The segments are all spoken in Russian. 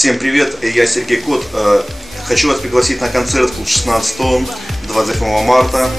Всем привет, я Сергей Кот. Э, Хочу вас пригласить на концерт Клуб 16 28 марта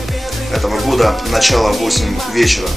этого года, начало 8 вечера.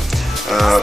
Э,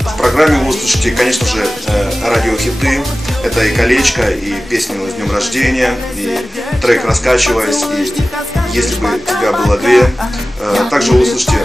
В программе вы услышите, конечно же, э, радиохиты. Это и «Колечко», и песни «С днем рождения», и трек «Раскачиваясь», и «Если бы тебя было две». Также вы услышите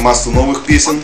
массу новых песен.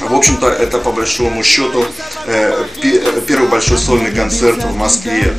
В общем-то, это по большому счету э, пе- первый большой сольный концерт в Москве.